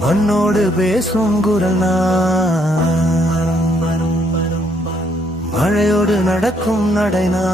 மண்ணோடு பேசும் குரல் மழையோடு நடக்கும் நடைனா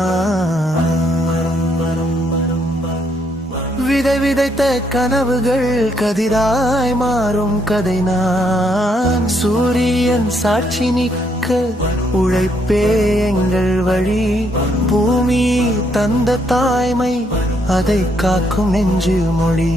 விதைத்த கனவுகள் கதிராய் மாறும் கதை நான். சூரியன் சாட்சி நிற்க உழைப்பே எங்கள் வழி. பூமி தந்த தாய்மை அதை காக்கும் நெஞ்சு மொழி.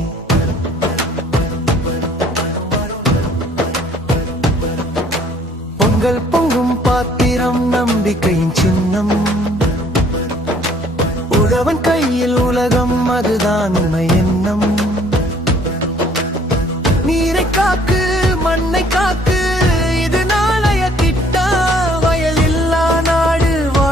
பொங்கல் பொங்கும் பாத்திரம் நம்பிக்கையின் சின்னம். உழவன் கையில் உலகம் அதுதான்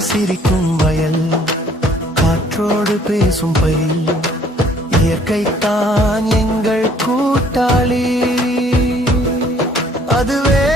சிரிக்கும் வயல் காற்றோடு பேசும் பயில். இயற்கை தான் எங்கள் கூட்டாளி. அதுவே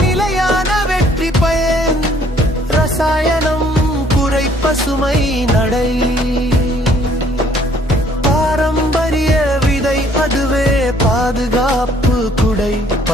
நிலையான வெற்றி பயன். ரசாயனம் குறைப்ப சுமை நடை.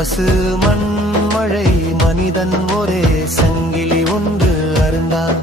பசு மண் மழை மனிதன் ஒரே சங்கிலி ஒன்று அருந்தான்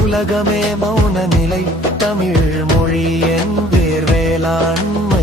உலகமே மௌன நிலை தமிழ் மொழி என் வேர் வேளாண்மை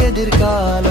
এদের কাল